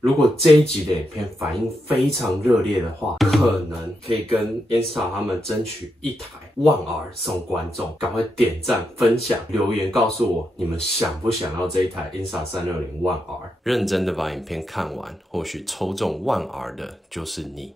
如果这一集的影片反应非常热烈的话，可能可以跟 Insta 他们争取一台 One R 送观众。赶快点赞、分享、留言告诉我，你们想不想要这一台 Insta 三六零 One R？认真的把影片看完，或许抽中 One R 的就是你。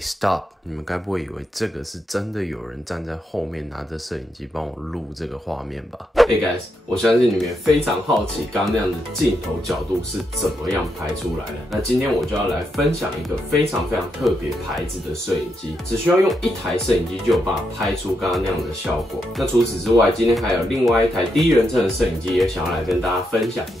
Stop！你们该不会以为这个是真的有人站在后面拿着摄影机帮我录这个画面吧？Hey guys，我相信你们也非常好奇刚刚那样的镜头角度是怎么样拍出来的。那今天我就要来分享一个非常非常特别牌子的摄影机，只需要用一台摄影机就有办法拍出刚刚那样的效果。那除此之外，今天还有另外一台第一人称的摄影机也想要来跟大家分享一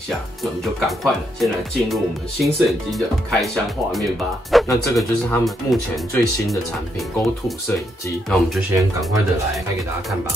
下。那我们就赶快的先来进入我们新摄影机的开箱画面吧。那这个就是他们目前最新的产品 Go To 摄影机，那我们就先赶快的来开给大家看吧。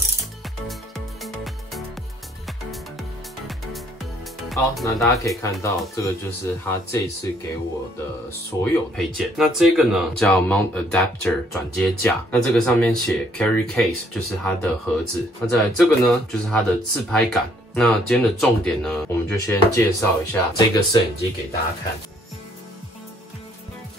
好，那大家可以看到，这个就是他这次给我的所有配件。那这个呢叫 Mount Adapter 转接架，那这个上面写 Carry Case 就是它的盒子。那在这个呢就是它的自拍杆。那今天的重点呢，我们就先介绍一下这个摄影机给大家看。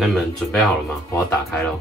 那你们准备好了吗？我要打开喽。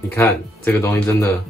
你看这个东西真的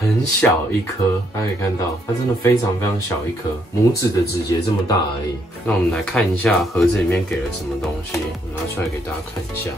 很小一颗，大家可以看到，它真的非常非常小一颗，拇指的指节这么大而已。那我们来看一下盒子里面给了什么东西，我拿出来给大家看一下。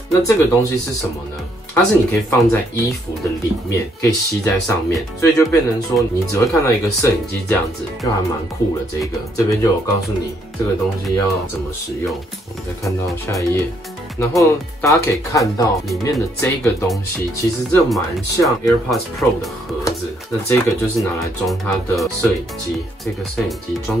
那这个东西是什么呢？它是你可以放在衣服的里面，可以吸在上面，所以就变成说你只会看到一个摄影机这样子，就还蛮酷的。这个这边就有告诉你这个东西要怎么使用。我们再看到下一页。然后大家可以看到里面的这个东西，其实这蛮像 AirPods Pro 的盒子。那这个就是拿来装它的摄影机，这个摄影机装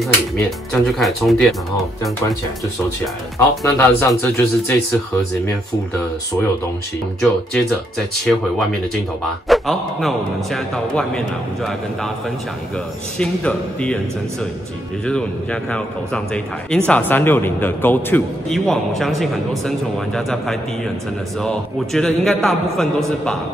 在里面，这样就开始充电，然后这样关起来就收起来了。好，那大致上这就是这次盒子里面附的所有东西。我们就接着再切回外面的镜头吧。好，那我们现在到外面来，我们就来跟大家分享一个新的低人称摄影机，也就是我们现在看到头上这一台 Insta 三六零的 Go To。以往我相信很多生存玩玩家在拍第一人称的时候，我觉得应该大部分都是把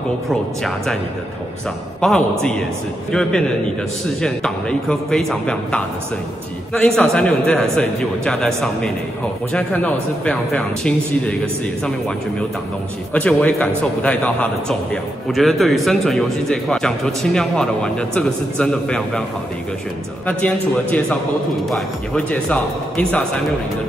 GoPro 夹在你的头上，包含我自己也是，就会变成你的视线挡了一颗非常非常大的摄影机。那 Insta 三六零这台摄影机我架在上面了以后，我现在看到的是非常非常清晰的一个视野，上面完全没有挡东西，而且我也感受不太到它的重量。我觉得对于生存游戏这一块讲求轻量化的玩家，这个是真的非常非常好的一个选择。那今天除了介绍 Go To 以外，也会介绍 Insta 三六零的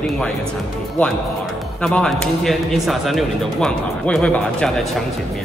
另外一个产品 One R。那包含今天 Insta 三六零的 One R，我也会把它架在枪前面。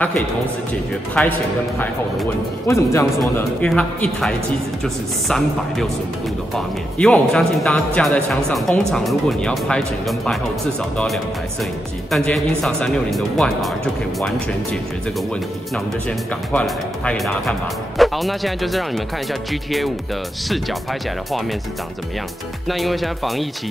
它可以同时解决拍前跟拍后的问题。为什么这样说呢？因为它一台机子就是三百六十五度的画面。以往我相信大家架在枪上，通常如果你要拍前跟拍后，至少都要两台摄影机。但今天 Insta 三六零的 One R 就可以完全解决这个问题。那我们就先赶快来拍给大家看吧。好，那现在就是让你们看一下 GTA 五的视角拍起来的画面是长怎么样子。那因为现在防疫期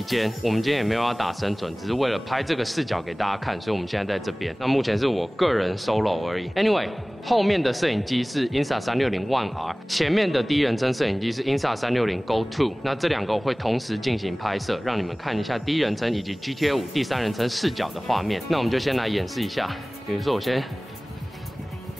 间，我们今天也没有要打生存，只是为了拍这个视角给大家看，所以我们现在在这边。那目前是我个人 solo。而已。Anyway，后面的摄影机是 Insta 三六零 One R，前面的第一人称摄影机是 Insta 三六零 Go To。那这两个我会同时进行拍摄，让你们看一下第一人称以及 GTA 五第三人称视角的画面。那我们就先来演示一下，比如说我先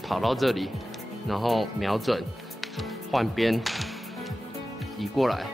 跑到这里，然后瞄准，换边，移过来，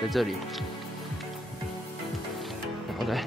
在这里，然后再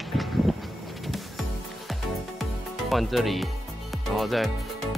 换这里。然后再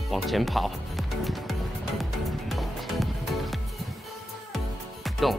往前跑，动，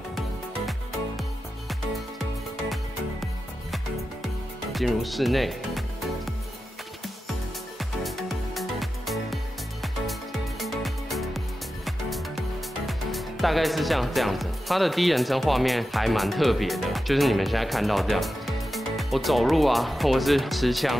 进入室内，大概是像这样子。它的第一人称画面还蛮特别的，就是你们现在看到这样，我走路啊，或者是持枪。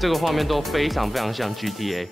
这个画面都非常非常像 GTA，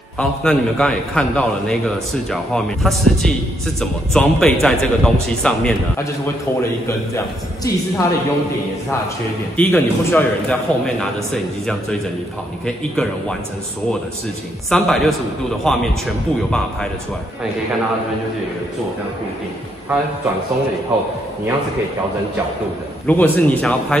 好，那你们刚才也看到了那个视角画面，它实际是怎么装备在这个东西上面的？它就是会拖了一根这样子，既是它的优点，也是它的缺点。第一个，你不需要有人在后面拿着摄影机这样追着你跑，你可以一个人完成所有的事情。三百六十五度的画面全部有办法拍得出来。那你可以看到它这边就是有一个座这样固定。它转松了以后，你一样是可以调整角度的。如果是你想要拍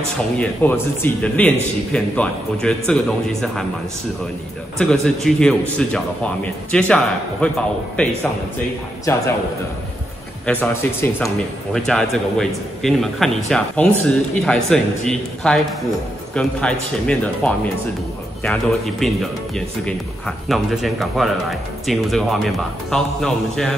重演或者是自己的练习片段，我觉得这个东西是还蛮适合你的。这个是 G T 五视角的画面。接下来我会把我背上的这一台架在我的 SR16 上面，我会架在这个位置，给你们看一下。同时，一台摄影机拍我跟拍前面的画面是如何。等下都一并的演示给你们看，那我们就先赶快的来进入这个画面吧。好，那我们现在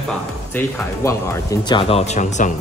把这一台万 R 已经架到枪上了。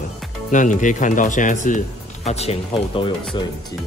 那你可以看到现在是它前后都有摄影机，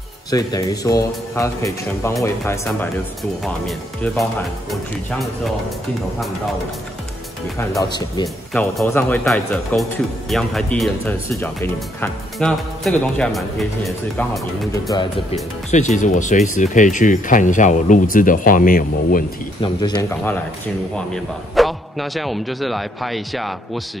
所以等于说它可以全方位拍三百六十度画面，就是包含我举枪的时候镜头看不到我。也看得到前面，那我头上会带着 Go To，一样拍第一人称的视角给你们看。那这个东西还蛮贴心的，是刚好屏幕就坐在这边，所以其实我随时可以去看一下我录制的画面有没有问题。那我们就先赶快来进入画面吧。好，那现在我们就是来拍一下我使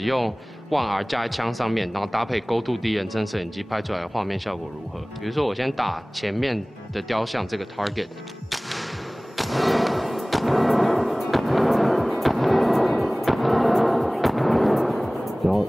用 One R 架在枪上面，然后搭配 Go To 第一人称摄影机拍出来的画面效果如何？比如说我先打前面的雕像这个 Target。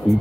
移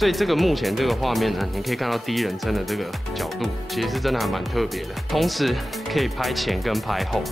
所以这个目前这个画面呢，你可以看到第一人称的这个角度，其实是真的还蛮特别的。同时可以拍前跟拍后。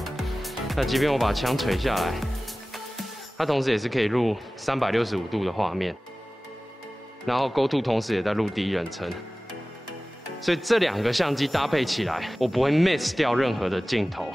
那即便我把枪垂下来，它同时也是可以录三百六十五度的画面。然后 Go To 同时也在录第一人称。所以这两个相机搭配起来，我不会 miss 掉任何的镜头。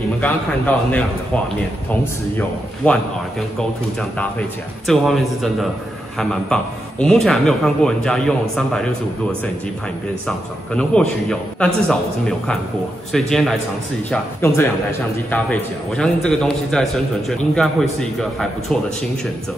你们刚刚看到那样的画面，同时有 One R 跟 Go To 这样搭配起来，这个画面是真的。还蛮棒，我目前还没有看过人家用三百六十五度的摄影机拍影片上传，可能或许有，但至少我是没有看过，所以今天来尝试一下，用这两台相机搭配起来，我相信这个东西在生存圈应该会是一个还不错的新选择。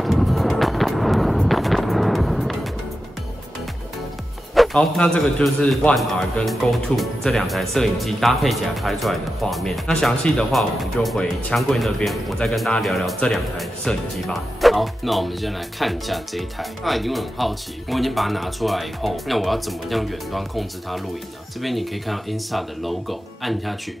好，那这个就是 One R 跟 Go To 这两台摄影机搭配起来拍出来的画面。那详细的话，我们就回枪柜那边，我再跟大家聊聊这两台摄影机吧。好，那我们先来看一下这一台。大家一定很好奇，我已经把它拿出来以后，那我要怎么样远端控制它录影呢？这边你可以看到 Insta 的 logo，按下去，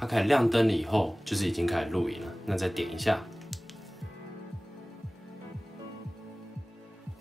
它开始亮灯了以后，就是已经开始录影了。那再点一下。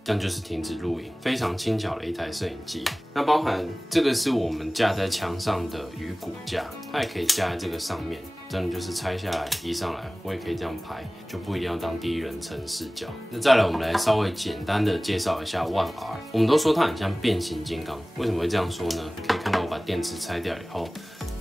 这样就是停止录影，非常轻巧的一台摄影机。那包含这个是我们架在墙上的鱼骨架，它也可以架在这个上面，真的就是拆下来移上来，我也可以这样拍，就不一定要当第一人称视角。那再来，我们来稍微简单的介绍一下 One R。我们都说它很像变形金刚，为什么会这样说呢？可以看到我把电池拆掉以后，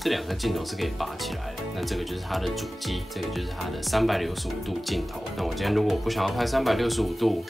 这两个镜头是可以拔起来的。那这个就是它的主机，这个就是它的三百六十五度镜头。那我今天如果不想要拍三百六十五度，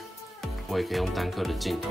我也可以用单颗的镜头，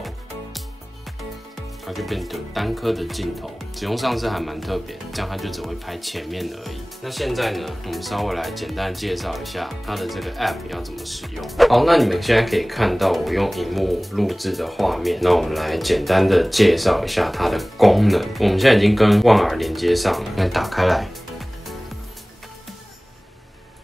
它就变成单颗的镜头，使用上是还蛮特别，这样它就只会拍前面而已。那现在呢，我们稍微来简单介绍一下它的这个 app 要怎么使用。好，那你们现在可以看到我用荧幕录制的画面。那我们来简单的介绍一下它的功能。我们现在已经跟万耳连接上了，来打开来，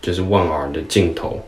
就是万耳的镜头。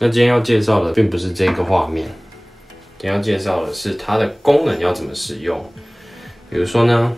那今天要介绍的并不是这个画面。天要介绍的是它的功能要怎么使用。比如说呢，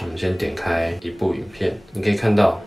我们先点开一部影片，你可以看到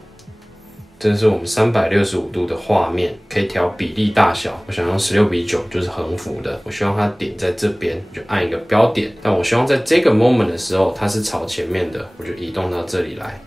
这是我们三百六十五度的画面，可以调比例大小。我想用十六比九，就是横幅的。我希望它点在这边，就按一个标点。但我希望在这个 moment 的时候，它是朝前面的，我就移动到这里来。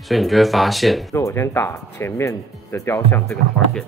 所以你就会发现，就我先打前面的雕像这个 target。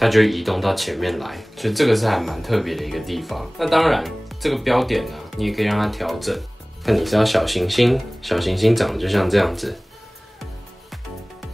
它就会移动到前面来，所以这个是还蛮特别的一个地方。那当然，这个标点呢，你也可以让它调整。看你是要小行星，小行星长得就像这样子，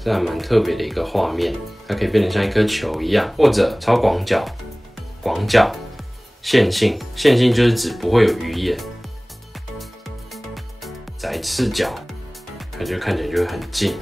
这还蛮特别的一个画面。它可以变得像一颗球一样，或者超广角、广角、线性，线性就是指不会有鱼眼，窄视角，它就看起来就会很近。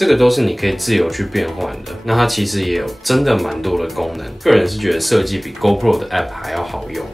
这个都是你可以自由去变换的，那它其实也有真的蛮多的功能，个人是觉得设计比 GoPro 的 App 还要好用。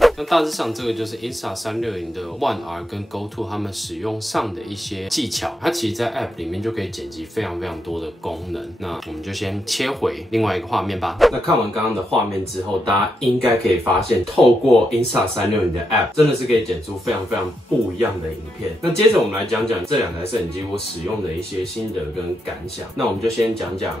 那大致上，这个就是 Insta 三六零的 One R 跟 Go To 他们使用上的一些技巧。它其实，在 App 里面就可以剪辑非常非常多的功能。那我们就先切回另外一个画面吧。那看完刚刚的画面之后，大家应该可以发现，透过 Insta 三六零的 App，真的是可以剪出非常非常不一样的影片。那接着我们来讲讲这两台摄影机我使用的一些心得跟感想。那我们就先讲讲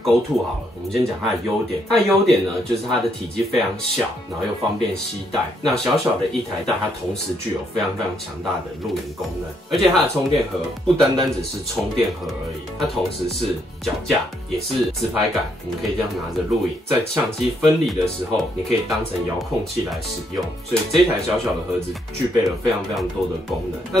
Go To 好了。我们先讲它的优点。它的优点呢，就是它的体积非常小，然后又方便携带。那小小的一台，但它同时具有非常非常强大的录影功能，而且它的充电盒不单单只是充电盒而已，它同时是脚架，也是自拍杆，你可以这样拿着录影，在相机分离的时候，你可以当成遥控器来使用。所以这台小小的盒子具备了非常非常多的功能。那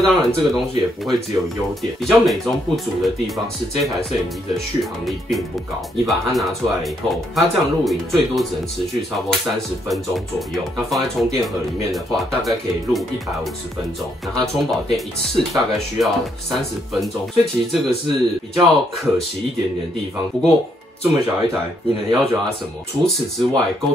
当然，这个东西也不会只有优点，比较美中不足的地方是这台摄影机的续航力并不高。你把它拿出来以后，它这样录影最多只能持续差不多三十分钟左右。那放在充电盒里面的话，大概可以录一百五十分钟，那它充饱电一次大概需要三十分钟，所以其实这个是比较可惜一点点的地方。不过。这么小一台，你能要求它什么？除此之外，Go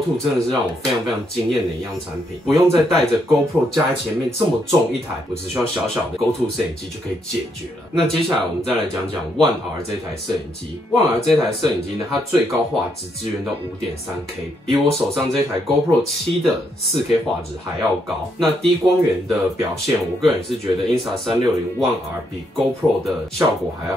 To 真的是让我非常非常惊艳的一样产品，不用再带着 GoPro 加在前面这么重一台，我只需要小小的 Go To 摄影机就可以解决了。那接下来我们再来讲讲 One R 这台摄影机。One R 这台摄影机呢，它最高画质支援到五点三 K，比我手上这台 GoPro 七的四 K 画质还要高。那低光源的表现，我个人是觉得 Insta 三六零 One R 比 GoPro 的效果还要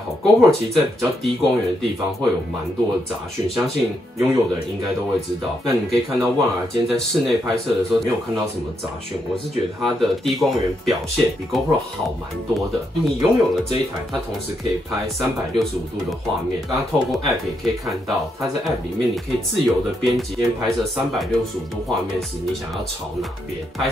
好。GoPro 其实在比较低光源的地方会有蛮多。杂讯，相信拥有的人应该都会知道。那你可以看到万 R 今天在室内拍摄的时候，没有看到什么杂讯。我是觉得它的低光源表现比 GoPro 好蛮多的。你拥有了这一台，它同时可以拍三百六十五度的画面。刚刚透过 App 也可以看到，它在 App 里面你可以自由的编辑，今天拍摄三百六十五度画面时，你想要朝哪边拍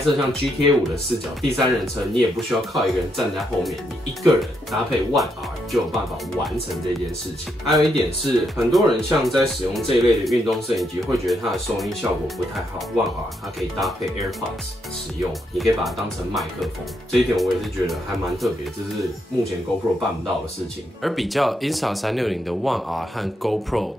摄？像 GTA 五的视角，第三人称，你也不需要靠一个人站在后面，你一个人搭配万 R 就有办法完成这件事情。还有一点是，很多人。像在使用这一类的运动摄影机，会觉得它的收音效果不太好。万 R 它可以搭配 AirPods 使用，你可以把它当成麦克风。这一点我也是觉得还蛮特别，这是目前 GoPro 办不到的事情。而比较 Insta 三六零的万 R 和 GoPro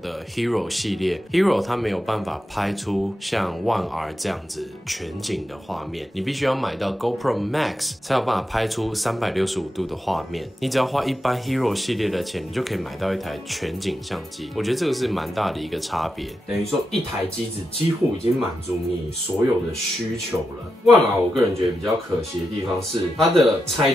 的 Hero 系列，Hero 它没有办法拍出像万 R 这样子全景的画面，你必须要买到 GoPro Max 才有办法拍出三百六十五度的画面。你只要花一般 Hero 系列的钱，你就可以买到一台全景相机。我觉得这个是蛮大的一个差别，等于说一台机子几乎已经满足你所有的需求了。万 R 我个人觉得比较可惜的地方是它的拆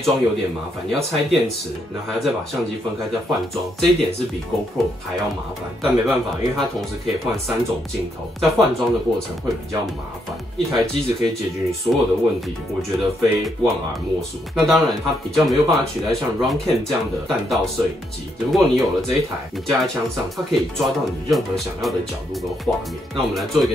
装有点麻烦，你要拆电池，然后还要再把相机分开再换装，这一点是比 GoPro 还要麻烦。但没办法，因为它同时可以换三种镜头，在换装的过程会比较麻烦。一台机子可以解决你所有的问题，我觉得非万而莫属。那当然，它比较没有办法取代像 RunCam 这样的弹道摄影机，只不过你有了这一台，你架在枪上，它可以装抓到你任何想要的角度跟画面。那我们来做一个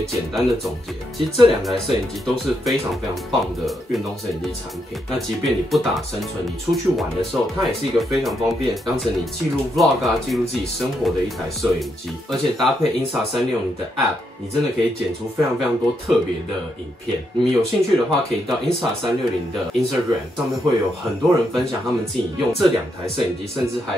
简单的总结，其实这两台摄影机都是非常非常棒的运动摄影机产品。那即便你不打生存，你出去玩的时候，它也是一个非常方便当成你记录 Vlog 啊，记录自己生活的一台摄影机。而且搭配 Insta 三六零的 App，你真的可以剪出非常非常多特别的。影片，你们有兴趣的话，可以到 Insta 三六零的 Instagram 上面会有很多人分享他们自己用这两台摄影机，甚至还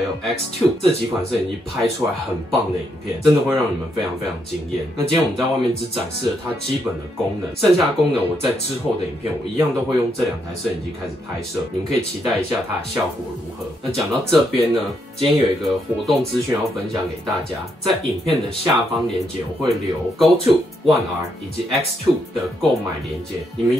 有 X2 这几款摄影机拍出来很棒的影片，真的会让你们非常非常惊艳。那今天我们在外面只展示了它基本的功能，剩下的功能我在之后的影片我一样都会用这两台摄影机开始拍摄，你们可以期待一下它的效果如何。那讲到这边呢，今天有一个活动资讯要分享给大家，在影片的下方链接我会留 Go Go2 One R 以及 X2 的购买链接，你们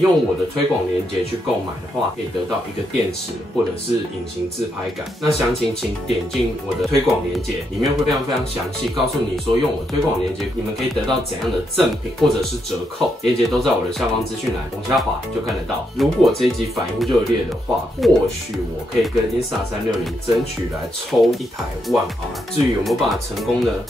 用我的推广链接去购买的话，可以得到一个电池或者是隐形自拍杆。那详情请点进我的推广链接，里面会非常非常详细，告诉你说用我推广链接，你们可以得到怎样的赠品或者是折扣，链接都在我的下方资讯栏，往下滑就看得到。如果这一集反应热烈的话，或许我可以跟 Insta 三六零争取来抽一台 One R。至于有没有办法成功呢，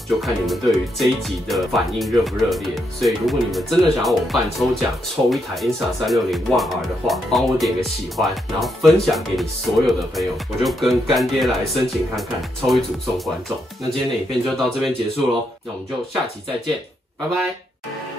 就看你们对于这一集的反应热不热所以，如果你们真的想要我办抽奖，抽一台 Insta 三六零 One R 的话，帮我点个喜欢，然后分享给你所有的朋友，我就跟干爹来申请看看，抽一组送观众。那今天的影片就到这边结束喽，那我们就下期再见，拜拜。